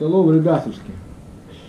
Hello, ребятушки.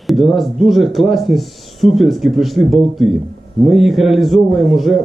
До нас дуже класні, суперські прийшли болти. Ми їх реалізовуємо вже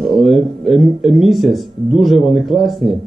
е, е, е, місяць. Дуже вони класні.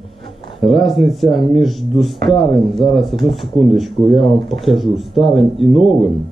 Разниця між старим, зараз одну секундочку, я вам покажу, старим і новим.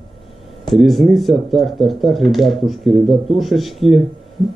Різниця, так, так, так, ребятушки, ребятушечки.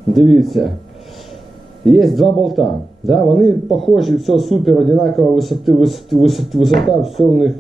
Дивіться. Є два болта. Да? Вони похожі, все супер, одинакова висоти, висоти, висоти, висота, все в них,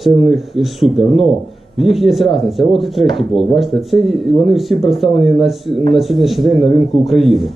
все в них супер. Но в їх є різниця. От і третій болт. Бачите, цей, вони всі представлені на, на сьогоднішній день на ринку України.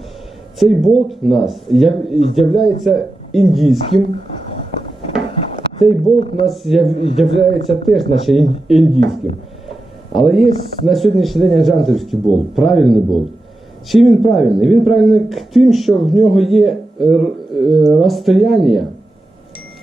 Цей болт у нас є індійським. Цей болт у нас є теж наче індійським. Але є на сьогоднішній день аджантовський болт, правильний болт. Чим він правильний? Він правильний тим, що в нього є е, розстояння,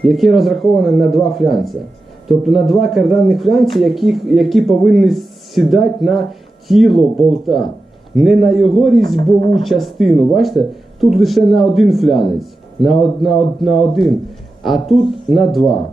яке розраховане на два флянця. Тобто на два карданних флянці, які, які повинні сідати на тіло болта. Не на його різьбову частину. Бачите, тут лише на один флянець, на, на, на один, а тут на два.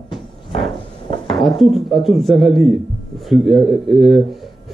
А тут, а тут взагалі фл- е, е,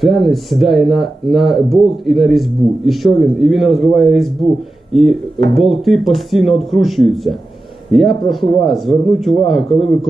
флянець сідає на, на болт і на різьбу. І що він? І він розбиває різьбу, і болти постійно відкручуються. Я прошу вас звернути увагу, коли ви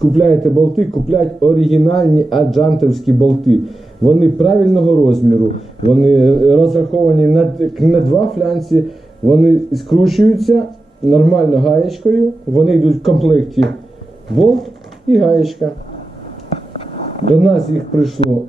купляєте болти, купляйте оригінальні аджантовські болти. Вони правильного розміру, вони розраховані на, на два флянці, вони скручуються нормально гаєчкою, вони йдуть в комплекті болт і гаєчка. До нас їх прийшло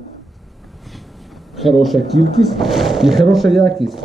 хороша кількість і хороша якість.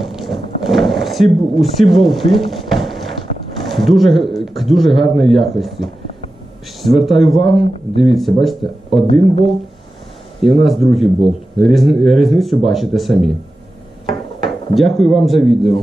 Всі, усі болти дуже, дуже гарної якості. Звертаю увагу, дивіться, бачите, один болт і у нас другий болт. Різницю бачите самі. Дякую вам за відео.